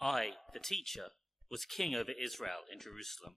I, the teacher, was king over Israel in Jerusalem.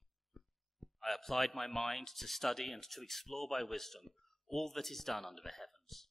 I applied my mind to study and to explore by wisdom all that is done under the heavens.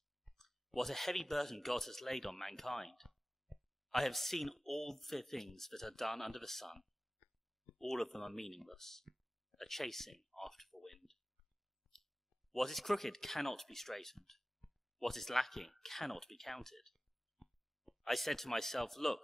What a heavy burden God has laid on mankind. I have seen all the things that are done under the sun. All of them are meaningless, a chasing after the wind. What is crooked cannot be straightened. What is lacking cannot be counted. I said to myself, Look,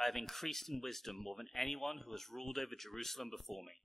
I have increased in wisdom more than anyone who has ruled over Jerusalem before me.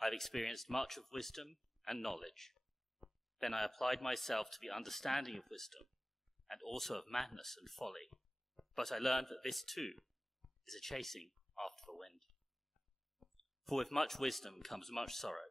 I have experienced much of wisdom and knowledge. Then I applied myself to the understanding of wisdom and also of madness and folly. But I learned that this too is a chasing after the wind. For with much wisdom comes much sorrow.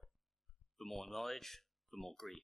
The more knowledge, the more grief.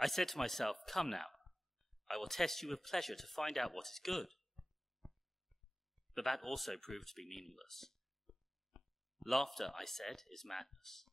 I said to myself, Come now, I will test you with pleasure to find out what is good. But that also proved to be meaningless. Laughter, I said, is madness.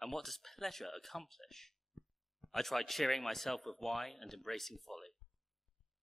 And what does pleasure accomplish? I tried cheering myself with wine and embracing folly,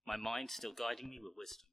my mind still guiding me with wisdom.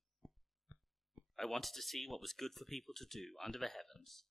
I wanted to see what was good for people to do under the heavens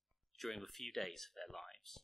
during the few days of their lives.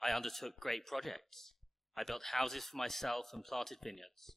I undertook great projects. I built houses for myself and planted vineyards.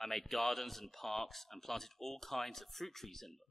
I made gardens and parks and planted all kinds of fruit trees in them.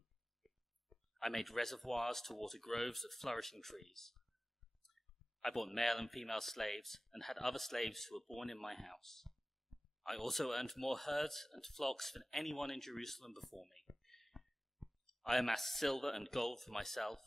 I made reservoirs to water groves of flourishing trees. I bought male and female slaves and had other slaves who were born in my house. I also earned more herds and flocks than anyone in Jerusalem before me. I amassed silver and gold for myself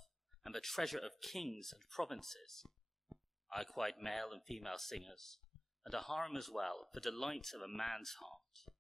and the treasure of kings and provinces. I acquired male and female singers and a harem as well, for the delights of a man's heart.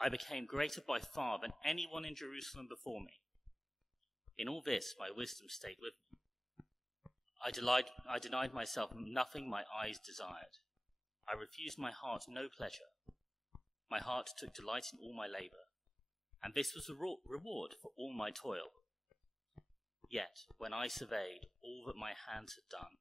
I became greater by far than anyone in Jerusalem before me. In all this, my wisdom stayed with me. I, delight, I denied myself nothing my eyes desired. I refused my heart no pleasure. My heart took delight in all my labor, and this was a reward for all my toil. Yet, when I surveyed all that my hands had done,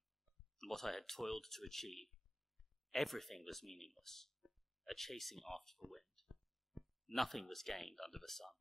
and what I had toiled to achieve, everything was meaningless, a chasing after the wind. Nothing was gained under the sun.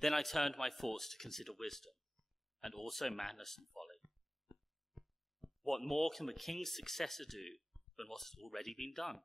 Then I turned my thoughts to consider wisdom, and also madness and folly. What more can the king's successor do than what has already been done?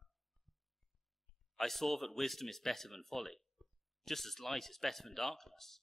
I saw that wisdom is better than folly, just as light is better than darkness.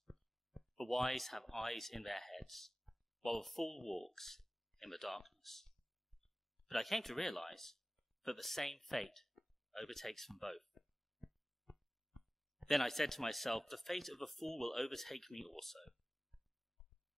The wise have eyes in their heads, while the fool walks in the darkness. But I came to realize that the same fate overtakes them both. Then I said to myself, The fate of a fool will overtake me also.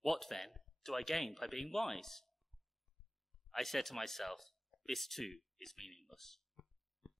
What then do I gain by being wise? I said to myself, This too is meaningless.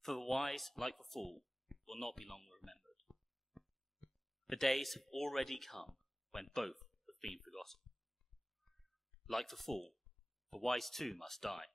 For the wise, like the fool, will not be long remembered. The days have already come when both have been forgotten. Like the fool, the wise too must die.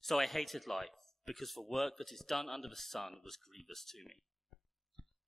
So I hated life because the work that is done under the sun was grievous to me.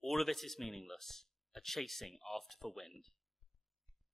All of it is meaningless, a chasing after the wind.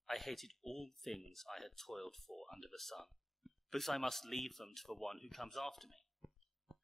I hated all things I had toiled for under the sun, because I must leave them to the one who comes after me.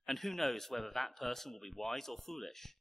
And who knows whether that person will be wise or foolish?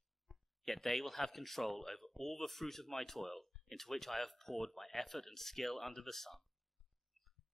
Yet they will have control over all the fruit of my toil, into which I have poured my effort and skill under the sun.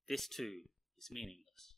This too is meaningless.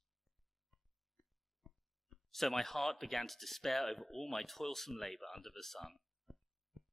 So my heart began to despair over all my toilsome labor under the sun.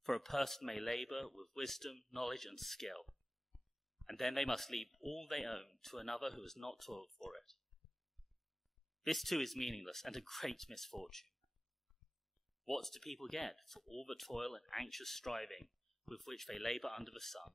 For a person may labor with wisdom, knowledge, and skill, and then they must leave all they own to another who has not toiled for it. This too is meaningless and a great misfortune. What do people get for all the toil and anxious striving with which they labor under the sun?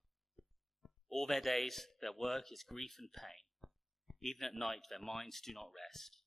All their days, their work is grief and pain. Even at night, their minds do not rest.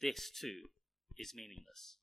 This, too, is meaningless.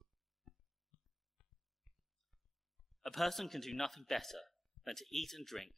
A person can do nothing better than to eat and drink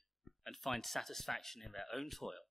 and find satisfaction in their own toil.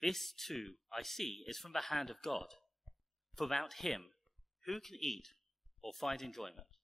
This, too, I see, is from the hand of God. For without him, who can eat or find enjoyment?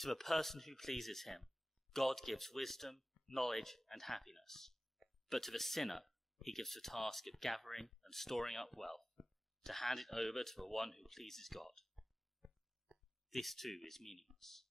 To the person who pleases him, God gives wisdom, knowledge, and happiness. But to the sinner, he gives the task of gathering and storing up wealth to hand it over to the one who pleases God. This too is meaningless,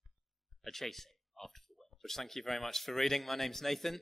a chasing after the which thank you very much for reading. My name's Nathan.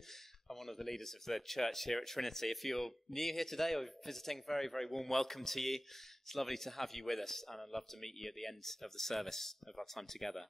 I'm one of the leaders of the church here at Trinity. If you're new here today or visiting, very, very warm welcome to you. It's lovely to have you with us, and I'd love to meet you at the end of the service of our time together.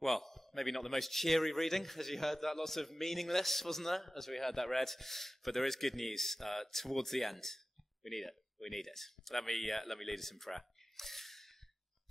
Well, maybe not the most cheery reading, as you heard that. Lots of meaningless, wasn't there, as we heard that read? But there is good news uh, towards the end. We need it. We need it. Let me, uh, let me lead us in prayer.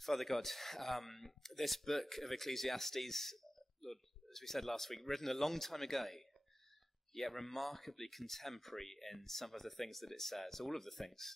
Father God, um, this book of Ecclesiastes, Lord, as we said last week, written a long time ago, yet remarkably contemporary in some of the things that it says, all of the things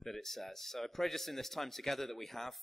that it says. So I pray just in this time together that we have,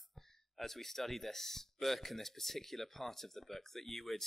as we study this book and this particular part of the book, that you would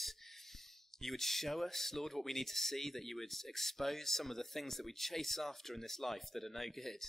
you would show us, Lord, what we need to see, that you would expose some of the things that we chase after in this life that are no good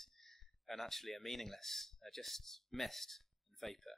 and actually are meaningless, are just mist and vapor.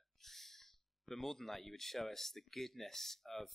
But more than that, you would show us the goodness of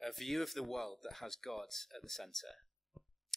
a view of the world that has God at the centre.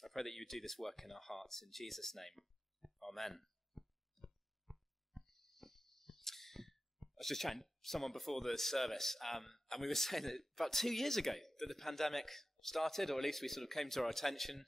I pray that you would do this work in our hearts. In Jesus' name, Amen. I was just chatting to someone before the service, um, and we were saying that about two years ago that the pandemic started, or at least we sort of came to our attention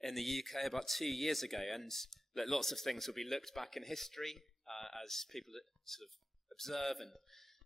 in the UK about two years ago, and that lots of things will be looked back in history uh, as people sort of observe and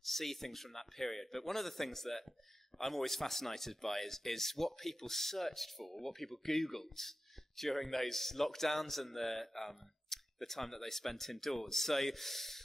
see things from that period. But one of the things that I'm always fascinated by is, is what people searched for, what people Googled during those lockdowns and the, um, the time that they spent indoors. So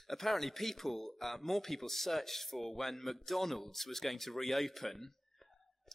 apparently, people, uh, more people searched for when McDonald's was going to reopen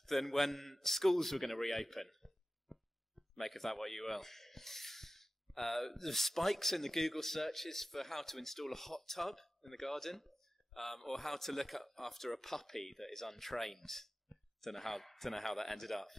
than when schools were going to reopen. Make of that what you will. Uh, the spikes in the Google searches for how to install a hot tub in the garden um, or how to look after a puppy that is untrained. Don't know how, don't know how that ended up.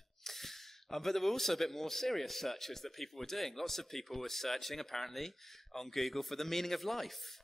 Um, but there were also a bit more serious searches that people were doing. Lots of people were searching, apparently, on Google for the meaning of life.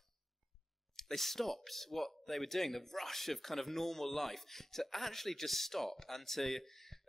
They stopped what they were doing, the rush of kind of normal life, to actually just stop and to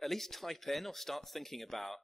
at least type in or start thinking about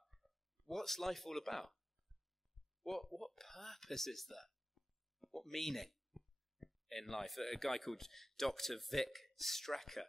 what's life all about? What, what purpose is there? What meaning? In life. A guy called Dr. Vic Strecher,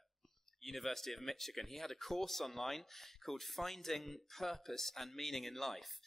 University of Michigan. He had a course online called Finding Purpose and Meaning in Life.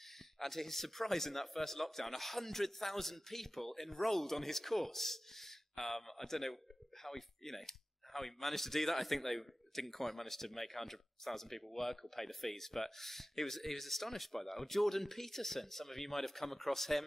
And to his surprise, in that first lockdown, 100,000 people enrolled on his course. Um, I don't know how he, you know, how he managed to do that. I think they didn't quite manage to make 100,000 people work or pay the fees, but he was, he was astonished by that. Or Jordan Peterson, some of you might have come across him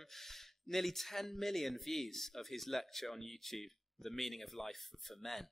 nearly 10 million views of his lecture on YouTube, The Meaning of Life for Men.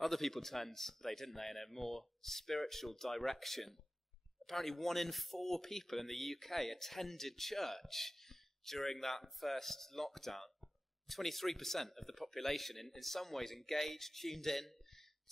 Other people turned, they didn't they, in a more spiritual direction. Apparently, one in four people in the UK attended church during that first lockdown. 23% of the population, in, in some ways, engaged, tuned in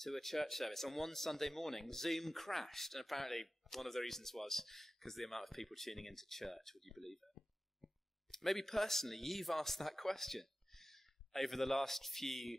to a church service. On one Sunday morning, Zoom crashed, and apparently, one of the reasons was because the amount of people tuning into church. Would you believe it? Maybe personally, you've asked that question over the last few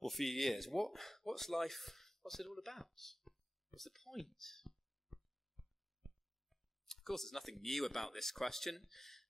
or few years. What, what's life? What's it all about? What's the point? Of course, there's nothing new about this question.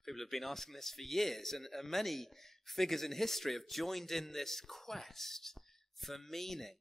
People have been asking this for years, and, and many figures in history have joined in this quest for meaning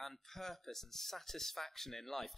and purpose and satisfaction in life.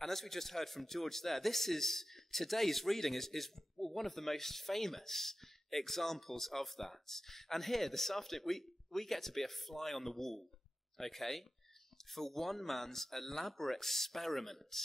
And as we just heard from George there, this is today's reading is, is one of the most famous examples of that. And here this afternoon, we, we get to be a fly on the wall, okay, for one man's elaborate experiment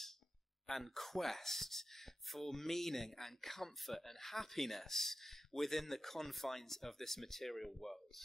and quest for meaning and comfort and happiness within the confines of this material world.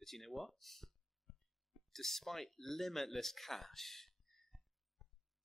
But you know what? despite limitless cash,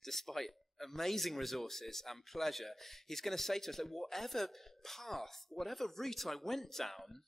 despite amazing resources and pleasure, he's going to say to us that whatever path, whatever route I went down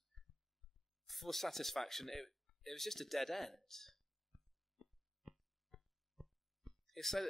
for satisfaction, it, it was just a dead end. So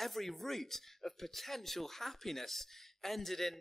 every route of potential happiness ended in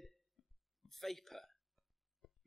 vapor,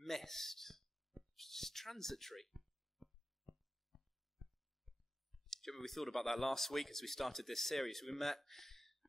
mist, just transitory. Do you remember we thought about that last week as we started this series? We met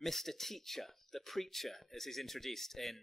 Mr. Teacher, the preacher, as he's introduced in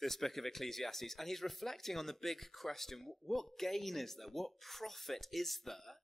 this book of Ecclesiastes, and he's reflecting on the big question what gain is there? What profit is there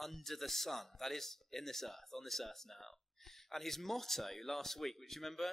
under the sun. That is, in this earth, on this earth now. And his motto last week, which you remember?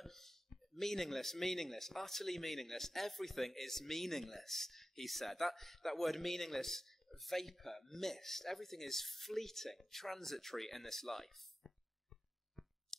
Meaningless, meaningless, utterly meaningless. Everything is meaningless, he said. That, that word meaningless, vapor, mist, everything is fleeting, transitory in this life.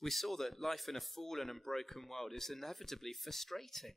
We saw that life in a fallen and broken world is inevitably frustrating.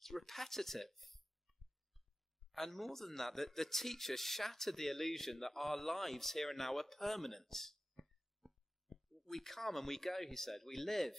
It's repetitive. And more than that, the, the teacher shattered the illusion that our lives here and now are permanent. We come and we go, he said. We live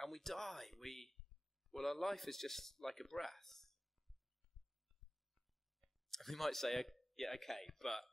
and we die. We, well, our life is just like a breath. We might say, yeah, okay, but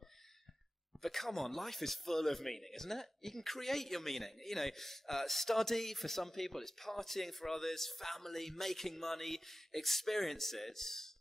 but come on, life is full of meaning, isn't it? You can create your meaning. You know, uh, study for some people, it's partying for others, family, making money, experiences.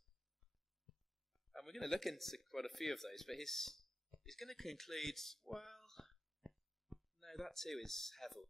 And we're going to look into quite a few of those, but he's, he's going to conclude, well, no, that too is hevel,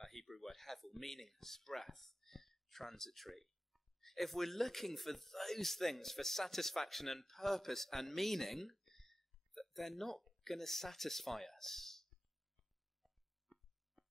a Hebrew word, hevel, meaningless, breath, transitory. If we're looking for those things, for satisfaction and purpose and meaning, they're not going to satisfy us.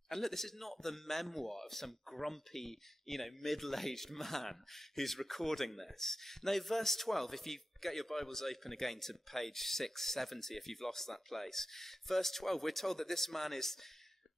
And look, this is not the memoir of some grumpy, you know, middle aged man who's recording this. No, verse 12, if you get your Bibles open again to page 670, if you've lost that place. Verse 12, we're told that this man is,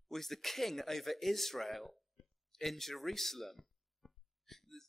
was the king over Israel in Jerusalem.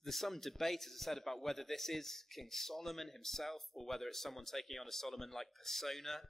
There's some debate, as I said, about whether this is King Solomon himself or whether it's someone taking on a Solomon like persona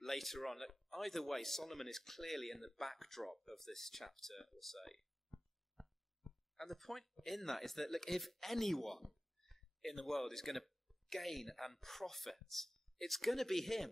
later on. Either way, Solomon is clearly in the backdrop of this chapter, we'll say. And the point in that is that, look, if anyone in the world is going to gain and profit, it's going to be him.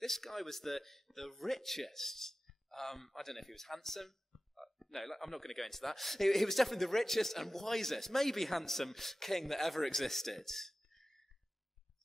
This guy was the, the richest. Um, I don't know if he was handsome. Uh, no, I'm not going to go into that. He, he was definitely the richest and wisest, maybe handsome king that ever existed.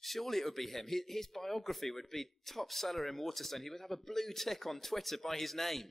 Surely it would be him. His biography would be top seller in Waterstone. He would have a blue tick on Twitter by his name.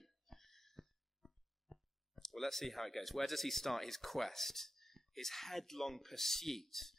Well, let's see how it goes. Where does he start his quest? His headlong pursuit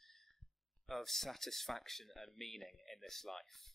of satisfaction and meaning in this life.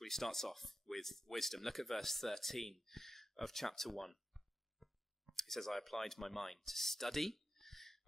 Well, he starts off with wisdom. Look at verse 13 of chapter 1. He says, I applied my mind to study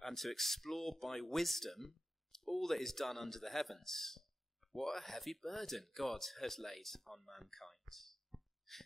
and to explore by wisdom all that is done under the heavens. What a heavy burden God has laid on mankind.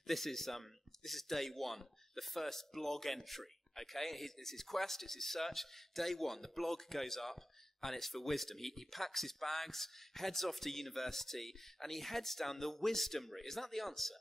This is, um, this is day one, the first blog entry. Okay, it's his quest, it's his search. Day one, the blog goes up, and it's for wisdom. He, he packs his bags, heads off to university, and he heads down the wisdom route. Is that the answer?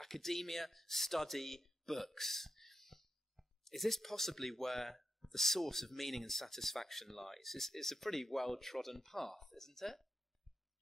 Academia, study, books. Is this possibly where the source of meaning and satisfaction lies. It's, it's a pretty well trodden path, isn't it?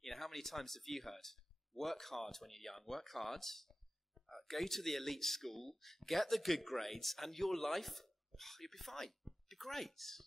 You know, how many times have you heard? Work hard when you're young, work hard, uh, go to the elite school, get the good grades, and your life, you'll be fine, be great.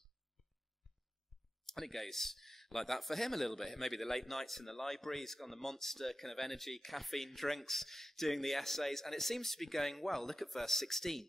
And it goes like that for him a little bit. Maybe the late nights in the library, he's got the monster kind of energy, caffeine drinks, doing the essays, and it seems to be going well. Look at verse 16.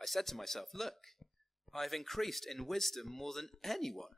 I said to myself, Look, I have increased in wisdom more than anyone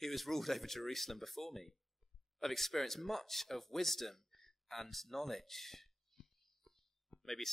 who has ruled over Jerusalem before me. I've experienced much of wisdom and knowledge. Maybe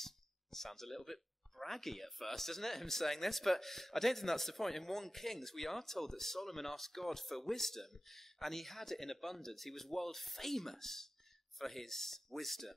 sounds a little bit braggy at first, doesn't it? Him saying this, but I don't think that's the point. In 1 Kings, we are told that Solomon asked God for wisdom, and he had it in abundance. He was world famous for his wisdom.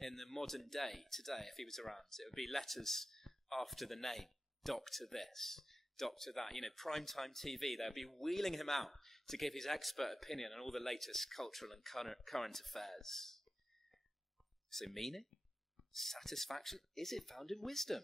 In the modern day, today, if he was around, it would be letters after the name doctor this, doctor that. You know, primetime TV, they'll be wheeling him out to give his expert opinion on all the latest cultural and current affairs. So, meaning? Satisfaction? Is it found in wisdom?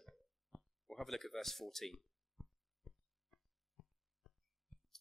We'll have a look at verse 14.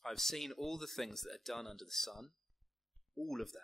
I've seen all the things that are done under the sun, all of them,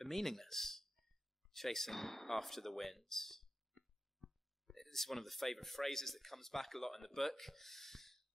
are meaningless, chasing after the wind. This is one of the favourite phrases that comes back a lot in the book.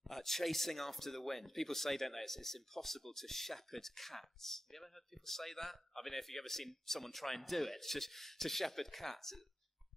Uh, chasing after the wind. People say, don't they, it's, it's, impossible to shepherd cats. Have you ever heard people say that? I mean, if you've ever seen someone try and do it, to, to shepherd cats.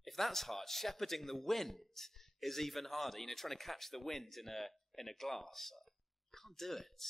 If that's hard, shepherding the wind is even harder. You know, trying to catch the wind in a, in a glass. You can't do it.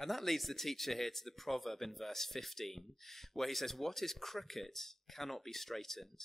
And that leads the teacher here to the proverb in verse 15, where he says, What is crooked cannot be straightened,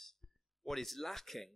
what is lacking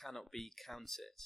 cannot be counted.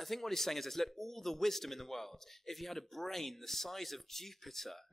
I think what he's saying is this let all the wisdom in the world, if you had a brain the size of Jupiter,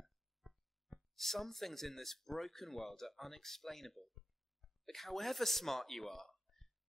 some things in this broken world are unexplainable. Like, however smart you are,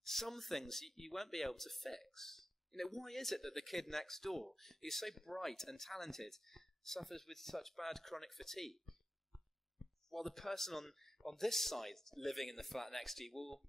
some things you, won't be able to fix. You know, why is it that the kid next door, who's so bright and talented, suffers with such bad chronic fatigue? While the person on, on this side living in the flat next to you will,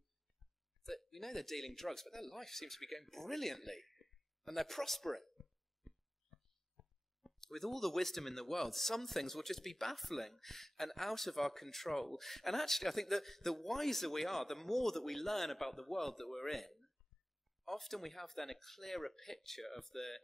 that we know they're dealing drugs, but their life seems to be going brilliantly and they're prospering. With all the wisdom in the world, some things will just be baffling and out of our control. And actually, I think that the wiser we are, the more that we learn about the world that we're in, often we have then a clearer picture of the,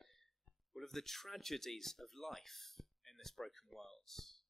well, of the tragedies of life in this broken world.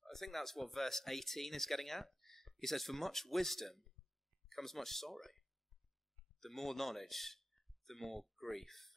I think that's what verse 18 is getting at. He says, For much wisdom comes much sorrow. The more knowledge, the more grief.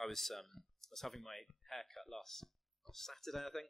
I was um, I was having my haircut last, Saturday, I think.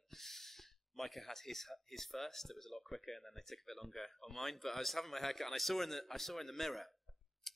Micah had his his first. It was a lot quicker, and then they took a bit longer on mine. But I was having my haircut, and I saw in the I saw in the mirror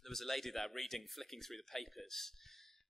there was a lady there reading, flicking through the papers,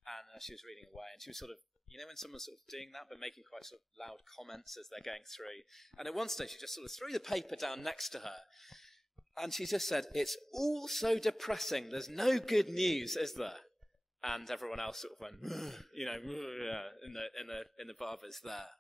and uh, she was reading away, and she was sort of, you know, when someone's sort of doing that, but making quite sort of loud comments as they're going through. And at one stage, she just sort of threw the paper down next to her, and she just said, "It's all so depressing. There's no good news, is there?" and everyone else sort of went, you know, in the in the in the barbers there.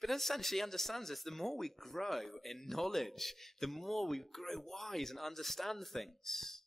But in a sense, she understands this: the more we grow in knowledge, the more we grow wise and understand things.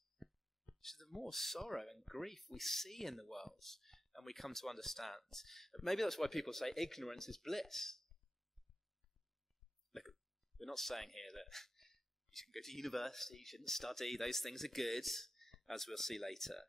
So the more sorrow and grief we see in the world, and we come to understand. Maybe that's why people say ignorance is bliss. Look, we're not saying here that you shouldn't go to university, you shouldn't study. Those things are good, as we'll see later.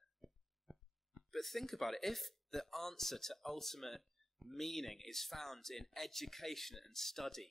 But think about it. If the answer to ultimate meaning is found in education and study,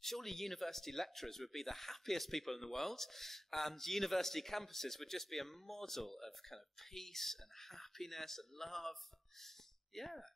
surely university lecturers would be the happiest people in the world, and university campuses would just be a model of kind of peace and happiness and love. Yeah.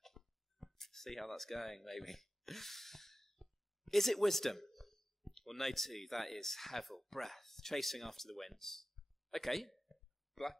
See how that's going, maybe. Is it wisdom? Well, no, too. That is hevel, breath, chasing after the winds. Okay,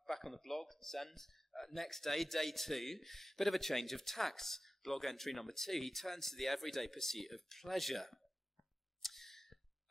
back on the blog, send. Uh, next day, day two, bit of a change of tax. Blog entry number two. He turns to the everyday pursuit of pleasure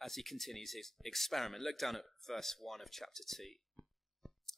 as he continues his experiment. Look down at verse 1 of chapter 2.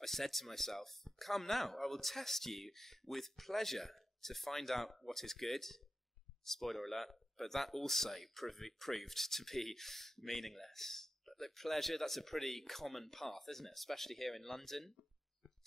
I said to myself, Come now, I will test you with pleasure to find out what is good. Spoiler alert, but that also proved to be meaningless. But pleasure, that's a pretty common path, isn't it? Especially here in London,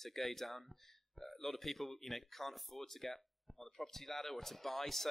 to go down uh, a lot of people, you know, can't afford to get on the property ladder or to buy. So,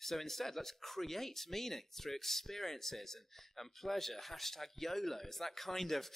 so instead, let's create meaning through experiences and, and pleasure. Hashtag YOLO is that kind of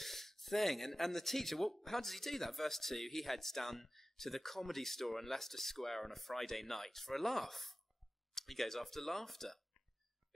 thing. And, and the teacher, well, how does he do that? Verse 2 he heads down to the comedy store in Leicester Square on a Friday night for a laugh. He goes after laughter.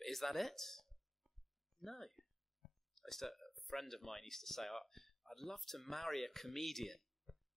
Is that it? No. Just A friend of mine used to say, I'd love to marry a comedian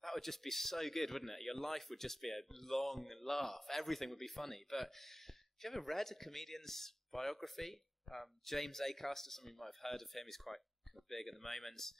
that would just be so good, wouldn't it? Your life would just be a long laugh. Everything would be funny. But have you ever read a comedian's biography? Um, James Acaster, some of you might have heard of him. He's quite kind of big at the moment.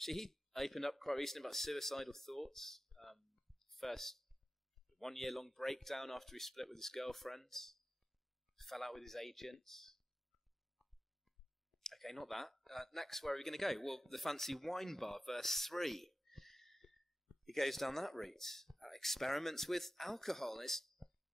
See, he opened up quite recently about suicidal thoughts. Um, first one year long breakdown after he split with his girlfriend, fell out with his agent. Okay, not that. Uh, next, where are we going to go? Well, the fancy wine bar, verse 3. He goes down that route. Uh, experiments with alcohol. It's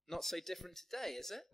not so different today, is it?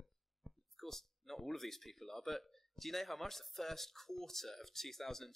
Of course, not all of these people are, but do you know how much the first quarter of 2021,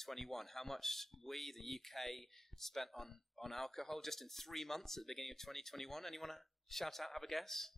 how much we, the UK, spent on, on alcohol just in three months at the beginning of 2021? Anyone shout out, have a guess?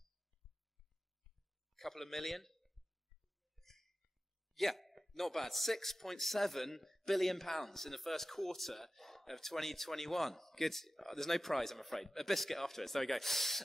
A couple of million? Yeah, not bad. 6.7 billion pounds in the first quarter of 2021. Good. Oh, there's no prize, I'm afraid. A biscuit afterwards. There we go.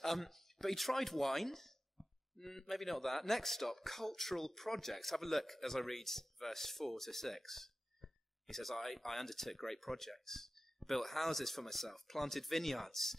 Um, but he tried wine. Mm, maybe not that. Next stop, cultural projects. Have a look as I read verse 4 to 6. He says, I, I undertook great projects, built houses for myself, planted vineyards.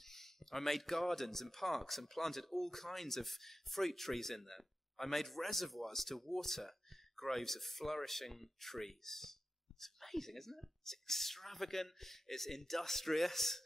I made gardens and parks and planted all kinds of fruit trees in them. I made reservoirs to water groves of flourishing trees. It's amazing, isn't it? It's extravagant, it's industrious.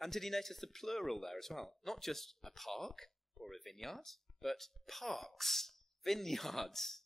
And did he notice the plural there as well? Not just a park or a vineyard, but parks, vineyards.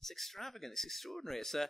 It's extravagant, it's extraordinary. It's a,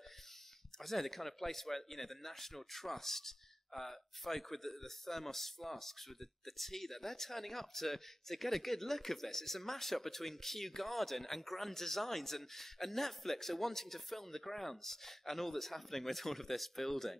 I don't know, the kind of place where, you know, the National Trust uh, folk with the, the, thermos flasks with the, the tea there, they're turning up to, to get a good look of this. It's a mashup between Kew Garden and Grand Designs, and, and Netflix are wanting to film the grounds and all that's happening with all of this building.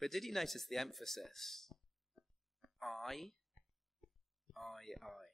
But did you notice the emphasis? I, I, I.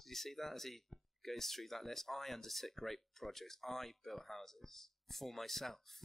Did you see that as he goes through that list? I undertook great projects. I built houses for myself.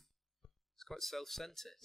It's quite self centered.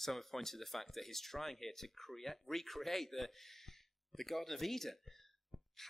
Some have pointed to the fact that he's trying here to create, recreate the, the Garden of Eden,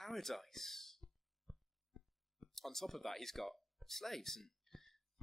paradise. On top of that, he's got slaves and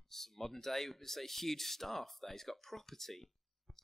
some modern day, say, huge staff there. He's got property.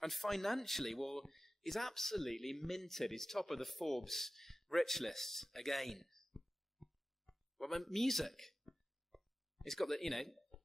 And financially, well, he's absolutely minted. He's top of the Forbes rich list again. What about music? He's got the, you know,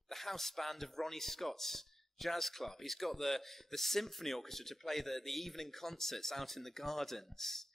the house band of Ronnie Scott's jazz club. He's got the, the symphony orchestra to play the, the evening concerts out in the gardens.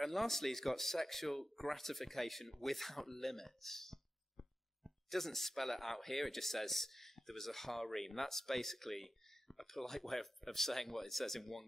And lastly, he's got sexual gratification without limits. It doesn't spell it out here, it just says there was a harem. That's basically a polite way of, of saying what it says in 1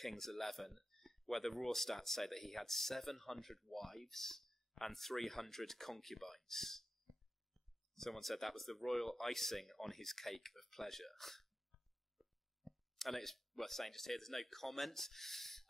Kings 11, where the raw stats say that he had 700 wives and 300 concubines. Someone said that was the royal icing on his cake of pleasure. And it's worth saying just here, there's no comment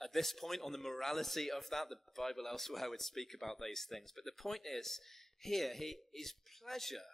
at this point on the morality of that. The Bible elsewhere would speak about those things. But the point is, here, he, his pleasure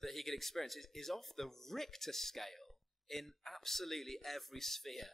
that he could experience is, is off the Richter scale in absolutely every sphere.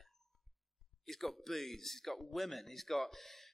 He's got booze, he's got women, he's got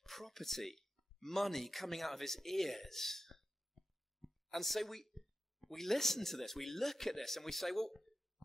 property, money coming out of his ears. And so we, we listen to this, we look at this, and we say, well,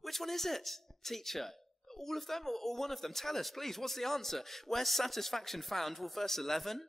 which one is it, teacher? All of them or, or one of them? Tell us, please. What's the answer? Where's satisfaction found? Well, verse 11.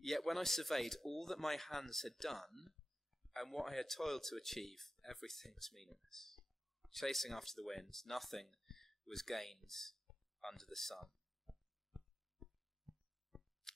Yet when I surveyed all that my hands had done and what I had toiled to achieve, everything was meaningless. Chasing after the winds, nothing was gained under the sun.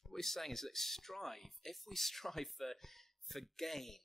What he's saying is that strive, if we strive for, for gain,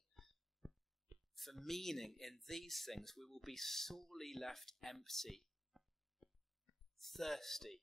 for meaning in these things, we will be sorely left empty thirsty,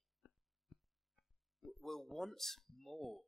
will want more.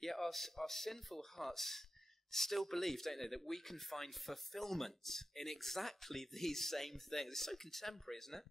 Yet our, our sinful hearts still believe, don't they, that we can find fulfillment in exactly these same things. It's so contemporary, isn't it?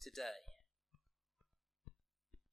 Today.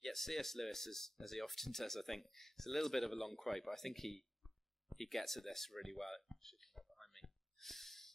Yet C.S. Lewis, as, as he often does, I think, it's a little bit of a long quote, but I think he, he gets at this really well.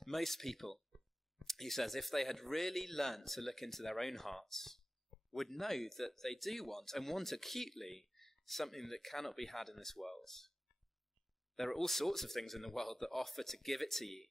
Most people he says, if they had really learnt to look into their own hearts, would know that they do want, and want acutely, something that cannot be had in this world. There are all sorts of things in the world that offer to give it to you,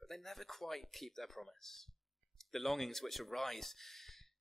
but they never quite keep their promise. The longings which arise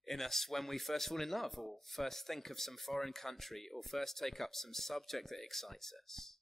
in us when we first fall in love, or first think of some foreign country, or first take up some subject that excites us.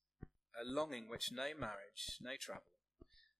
A longing which no marriage, no travel,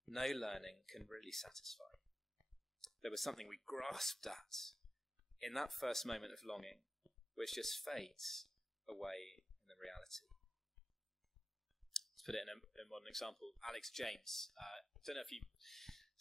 no learning can really satisfy. There was something we grasped at in that first moment of longing, which just fades away in the reality. Let's put it in a, a modern example. Alex James. Uh, I don't know if you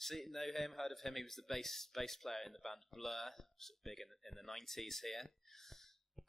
see, know him, heard of him. He was the bass bass player in the band Blur, sort of big in, in the 90s here.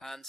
And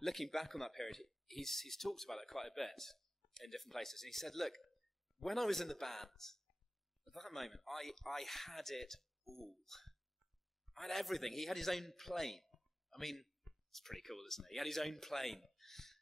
looking back on that period, he's, he's talked about it quite a bit in different places. And he said, Look, when I was in the band, at that moment, I, I had it all. I had everything. He had his own plane. I mean, it's pretty cool, isn't it? He had his own plane.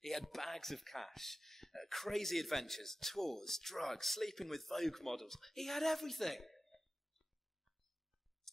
He had bags of cash, uh, crazy adventures, tours, drugs, sleeping with Vogue models. He had everything.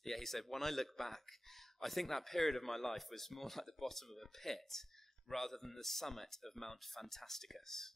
Yeah, he said, when I look back, I think that period of my life was more like the bottom of a pit rather than the summit of Mount Fantasticus.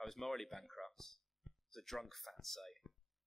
I was morally bankrupt. I was a drunk fatso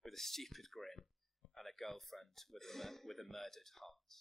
with a stupid grin and a girlfriend with a, with a murdered heart.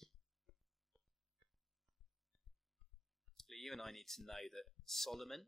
You and I need to know that Solomon,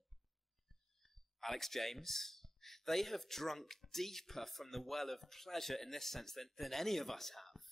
Alex James, They have drunk deeper from the well of pleasure in this sense than, than any of us have.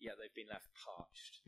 Yet they've been left parched.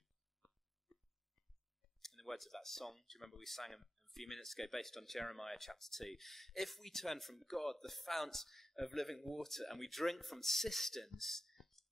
In the words of that song, do you remember we sang a, a few minutes ago based on Jeremiah chapter 2? If we turn from God, the fount of living water, and we drink from cisterns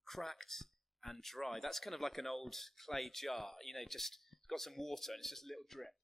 cracked and dry, that's kind of like an old clay jar, you know, just got some water and it's just a little drip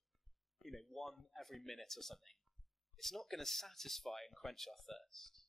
you know, one every minute or something, it's not going to satisfy and quench our thirst.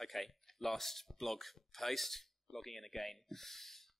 Okay, last blog post, logging in again.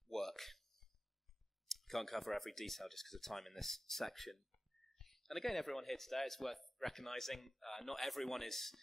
Work. Can't cover every detail just because of time in this section. And again, everyone here today, it's worth recognizing uh, not everyone is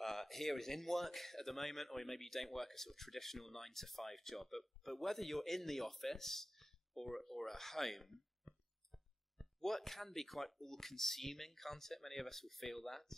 uh, here is in work at the moment, or maybe you don't work a sort of traditional nine to five job. But, but whether you're in the office or, or at home, work can be quite all consuming, can't it? Many of us will feel that.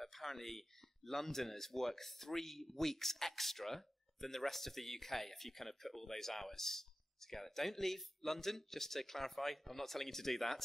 Apparently, Londoners work three weeks extra than the rest of the UK if you kind of put all those hours together. Don't leave London, just to clarify. I'm not telling you to do that,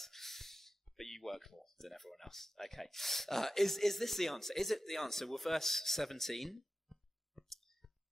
but you work more than everyone else. Okay. Uh, is, is this the answer? Is it the answer? Well, verse 17,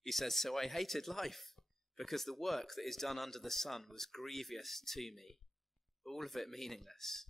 he says, So I hated life because the work that is done under the sun was grievous to me all of it meaningless,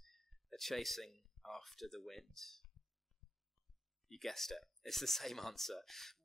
a chasing after the wind. You guessed it. It's the same answer.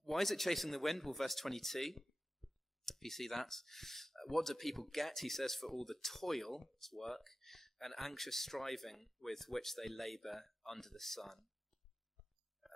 Why is it chasing the wind? Well, verse 22. If you see that. Uh, what do people get? He says, for all the toil, it's work, and anxious striving with which they labour under the sun.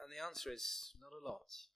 And the answer is not a lot.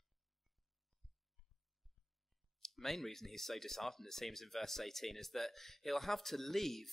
The main reason he's so disheartened, it seems, in verse 18, is that he'll have to leave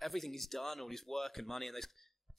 everything he's done, all his work and money and those,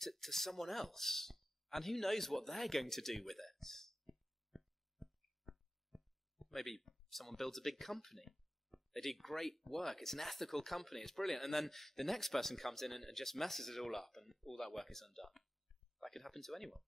to, to someone else. And who knows what they're going to do with it? Maybe someone builds a big company. They do great work. It's an ethical company. It's brilliant. And then the next person comes in and, and just messes it all up, and all that work is undone. That could happen to anyone.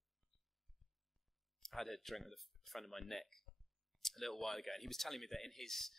I had a drink with a friend of mine, Nick, a little while ago, and he was telling me that in his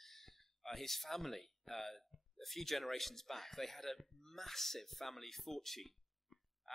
uh, his family, uh, a few generations back, they had a massive family fortune.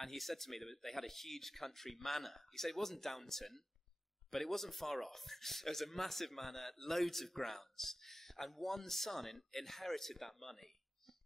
And he said to me that they had a huge country manor. He said it wasn't Downton, but it wasn't far off. it was a massive manor, loads of grounds. And one son in, inherited that money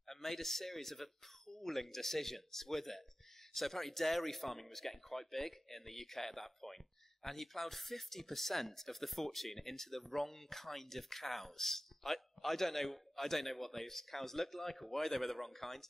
and made a series of appalling decisions with it. So apparently dairy farming was getting quite big in the UK at that point and he ploughed 50% of the fortune into the wrong kind of cows. I, I, don't know, I don't know what those cows looked like or why they were the wrong kind,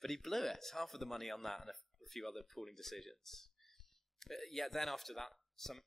but he blew it, half of the money on that and a, a few other pooling decisions. Uh, yet then after that, some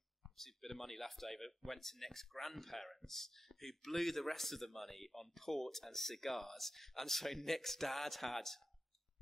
bit of money left over went to Nick's grandparents, who blew the rest of the money on port and cigars, and so Nick's dad had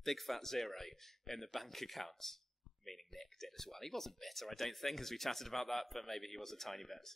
big fat zero in the bank account meaning Nick did as well. He wasn't bitter, I don't think, as we chatted about that, but maybe he was a tiny bit.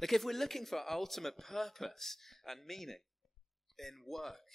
Look, if we're looking for ultimate purpose and meaning in work,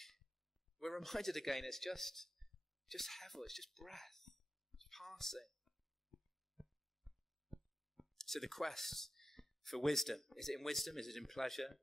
we're reminded again it's just just hevel, it's just breath, it's passing. So the quest for wisdom is it in wisdom? Is it in pleasure?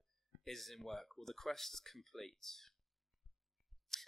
Is in work? Well, the quest is complete.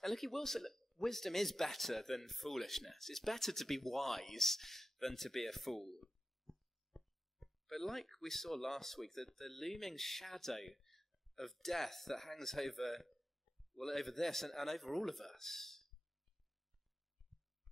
And look, he will say, look, wisdom is better than foolishness. It's better to be wise than to be a fool. But like we saw last week, the, the looming shadow of death that hangs over, well, over this and, and over all of us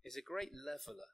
is a great leveler.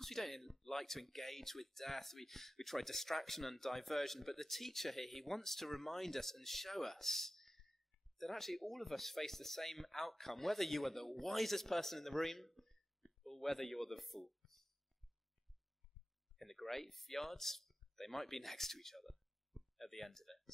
Course, we don't like to engage with death. We, we try distraction and diversion. But the teacher here, he wants to remind us and show us that actually all of us face the same outcome, whether you are the wisest person in the room or whether you're the fool. In the graveyards, they might be next to each other at the end of it.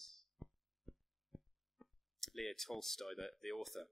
Leo Tolstoy, the, the author,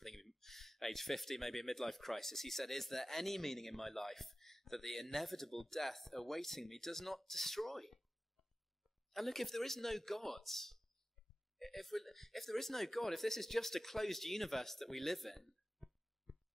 I think age 50, maybe a midlife crisis, he said, Is there any meaning in my life that the inevitable death awaiting me does not destroy? And look, if there is no God, if, if there is no God, if this is just a closed universe that we live in,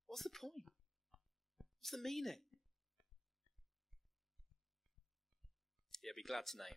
what's the point? What's the meaning? Yeah, be glad to know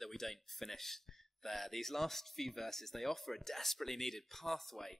that we don't finish there. These last few verses, they offer a desperately needed pathway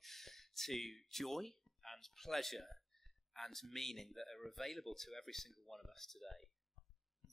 to joy and pleasure and meaning that are available to every single one of us today.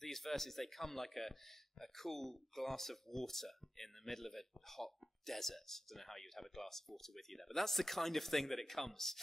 These verses, they come like a, a cool glass of water in the middle of a hot desert. I don't know how you'd have a glass of water with you there, but that's the kind of thing that it comes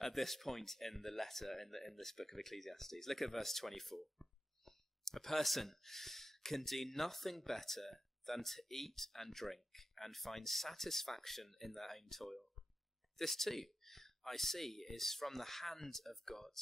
at this point in the letter, in, the, in this book of Ecclesiastes. Look at verse 24. A person can do nothing better than to eat and drink and find satisfaction in their own toil. This too I see is from the hand of God.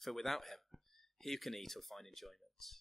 For without him, who can eat or find enjoyment?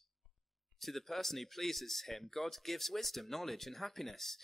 To the person who pleases him, God gives wisdom, knowledge, and happiness.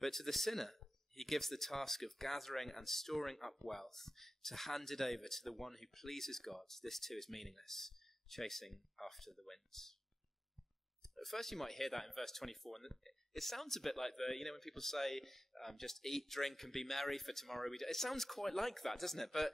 But to the sinner, he gives the task of gathering and storing up wealth to hand it over to the one who pleases God. This too is meaningless, chasing after the winds. At first, you might hear that in verse 24, and it sounds a bit like the, you know, when people say, um, just eat, drink, and be merry, for tomorrow we do. It sounds quite like that, doesn't it? But,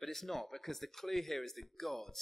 but it's not, because the clue here is that God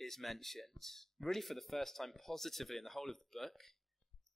is mentioned. Really, for the first time positively in the whole of the book,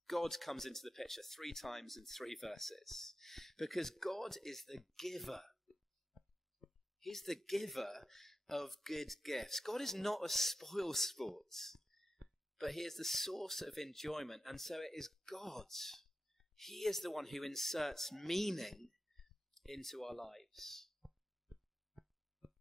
God comes into the picture three times in three verses. Because God is the giver. He's the giver of good gifts. God is not a spoil sport, but He is the source of enjoyment. And so it is God he is the one who inserts meaning into our lives.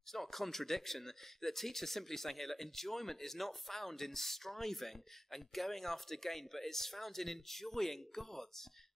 It's not a contradiction. The teacher simply saying here, that enjoyment is not found in striving and going after gain, but it's found in enjoying God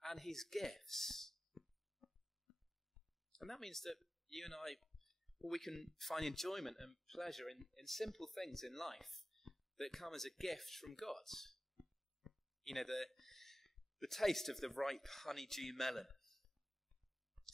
and his gifts. And that means that you and I, well, we can find enjoyment and pleasure in, in simple things in life that come as a gift from God. You know, the, the taste of the ripe honeydew melon,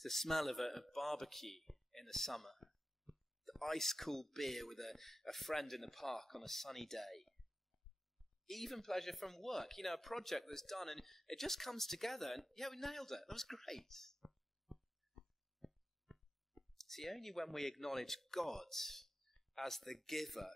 the smell of a, a barbecue in the summer, the ice cool beer with a, a friend in the park on a sunny day, even pleasure from work. You know, a project that's done and it just comes together and yeah, we nailed it. That was great. See, only when we acknowledge God as the giver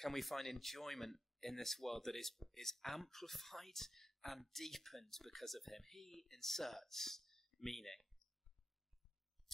can we find enjoyment in this world that is, is amplified and deepened because of him. He inserts meaning.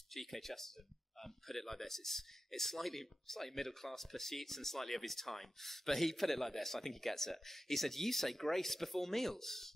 G.K. Chesterton um, put it like this: it's it's slightly slightly middle class pursuits and slightly of his time, but he put it like this. I think he gets it. He said, "You say grace before meals,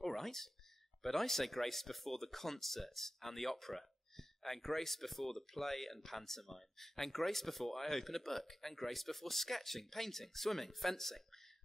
all right, but I say grace before the concert and the opera." And grace before the play and pantomime, and grace before I open a book, and grace before sketching, painting, swimming, fencing,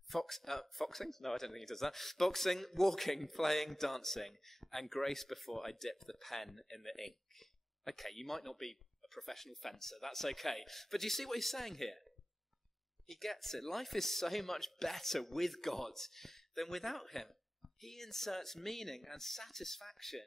Fox, uh, foxing? No, I don't think he does that. Boxing, walking, playing, dancing, and grace before I dip the pen in the ink. Okay, you might not be a professional fencer, that's okay. But do you see what he's saying here? He gets it. Life is so much better with God than without Him. He inserts meaning and satisfaction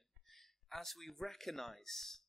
as we recognize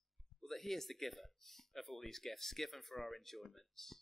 well, that He is the giver of all these gifts, given for our enjoyment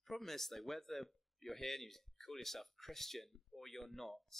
The problem is, though, whether you're here and you call yourself a Christian or you're not,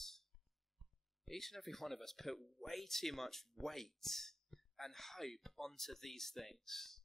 each and every one of us put way too much weight and hope onto these things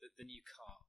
the, the new car,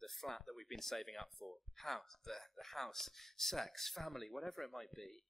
the flat that we've been saving up for, house, the, the house, sex, family, whatever it might be.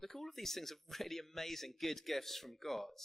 Look, all of these things are really amazing, good gifts from God.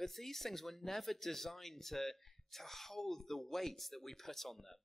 But these things were never designed to, to hold the weight that we put on them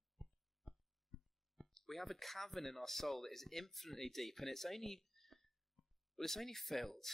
we have a cavern in our soul that is infinitely deep, and it's only well, it's only filled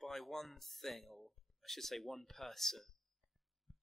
by one thing, or I should say, one person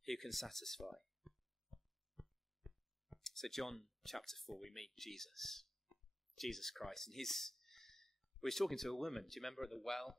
who can satisfy. So, John chapter 4, we meet Jesus, Jesus Christ, and he's, well, he's talking to a woman. Do you remember at the well?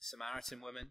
Samaritan woman.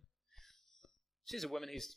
She's a woman who's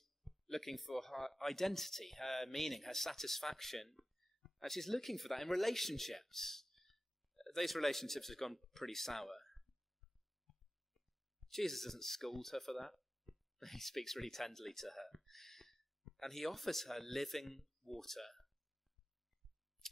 looking for her identity, her meaning, her satisfaction and she's looking for that in relationships. Those relationships have gone pretty sour. Jesus doesn't scold her for that. He speaks really tenderly to her. And he offers her living water.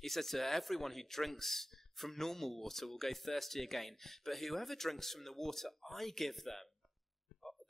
He says to her, Everyone who drinks from normal water will go thirsty again, but whoever drinks from the water I give them,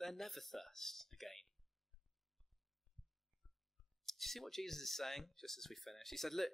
they'll never thirst again. See what Jesus is saying just as we finish? He said, Look,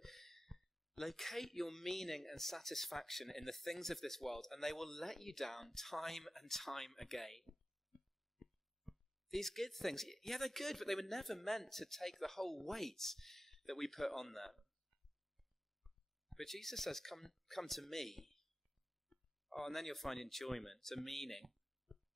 Locate your meaning and satisfaction in the things of this world, and they will let you down time and time again. These good things, yeah, they're good, but they were never meant to take the whole weight that we put on them. But Jesus says, Come, come to me. Oh, and then you'll find enjoyment, a meaning,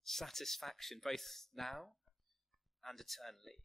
satisfaction, both now and eternally.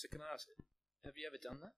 So, can I ask, have you ever done that?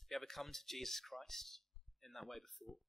Have you ever come to Jesus Christ in that way before?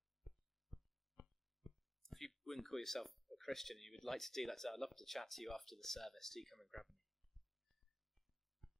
If you wouldn't call yourself a Christian and you would like to do that, I'd love to chat to you after the service. Do come and grab me?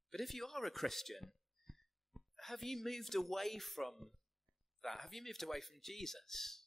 But if you are a Christian, have you moved away from that? Have you moved away from Jesus?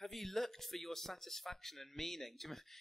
Have you looked for your satisfaction and meaning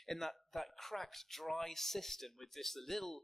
in that, that cracked, dry cistern with this little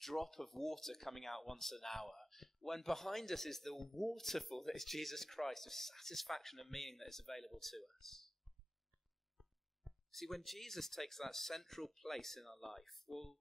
drop of water coming out once an hour, when behind us is the waterfall that is Jesus Christ of satisfaction and meaning that is available to us? See, when Jesus takes that central place in our life, well,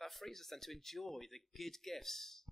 that frees us then to enjoy the good gifts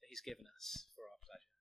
that He's given us for our pleasure.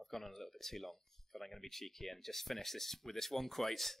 I've gone on a little bit too long, but I'm going to be cheeky and just finish this with this one quote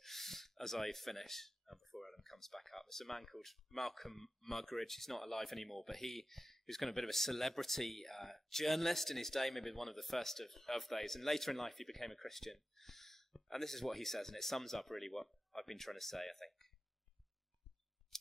as I finish uh, before Adam comes back up. There's a man called Malcolm Muggeridge. He's not alive anymore, but he, he was kind of a bit of a celebrity uh, journalist in his day, maybe one of the first of, of those. And later in life, he became a Christian. And this is what he says, and it sums up really what I've been trying to say, I think.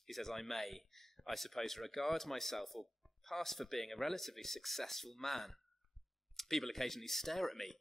He says, I may, I suppose, regard myself or pass for being a relatively successful man. People occasionally stare at me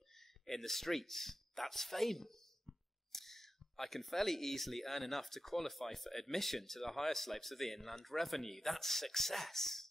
in the streets. That's fame. I can fairly easily earn enough to qualify for admission to the higher slopes of the inland revenue. That's success.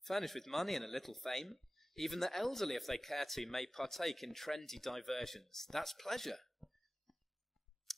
Furnished with money and a little fame, even the elderly, if they care to, may partake in trendy diversions. That's pleasure.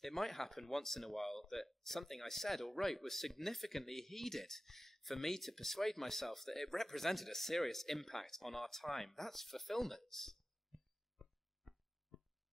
It might happen once in a while that something I said or wrote was significantly heeded for me to persuade myself that it represented a serious impact on our time. That's fulfillment.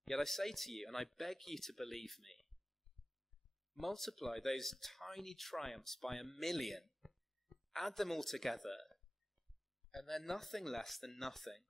Yet I say to you, and I beg you to believe me, multiply those tiny triumphs by a million, add them all together, and they're nothing less than nothing.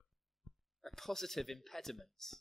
A positive impediment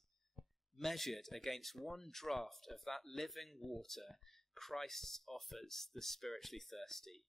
measured against one draught of that living water Christ offers the spiritually thirsty,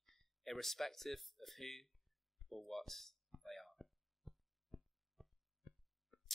irrespective of who or what they are.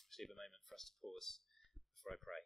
Just leave a moment for us to pause before I pray.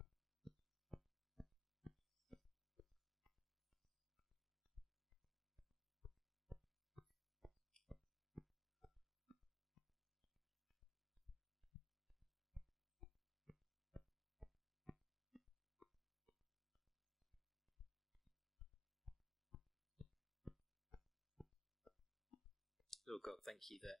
Lord God, thank you that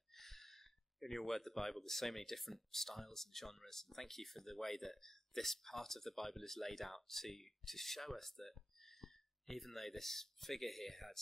in your word, the Bible, there's so many different styles and genres, and thank you for the way that this part of the Bible is laid out to to show us that even though this figure here had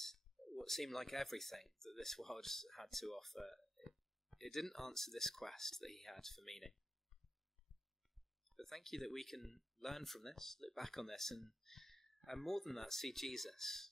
what seemed like everything that this world had to offer, it, it didn't answer this quest that he had for meaning. But thank you that we can learn from this, look back on this, and and more than that, see Jesus,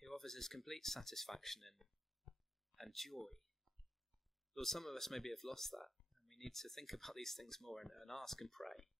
who offers us complete satisfaction in and joy. Lord, some of us maybe have lost that, and we need to think about these things more and, and ask and pray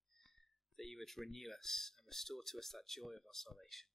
that you would renew us and restore to us that joy of our salvation.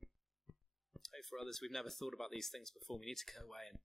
Oh, for others, we've never thought about these things before. We need to go away and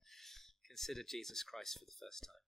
consider Jesus Christ for the first time.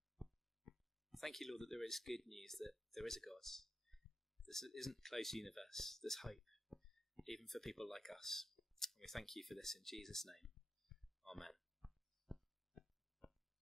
Thank you, Lord, that there is good news, that there is a God. This isn't a closed universe. There's hope, even for people like us. And we thank you for this in Jesus' name. Amen.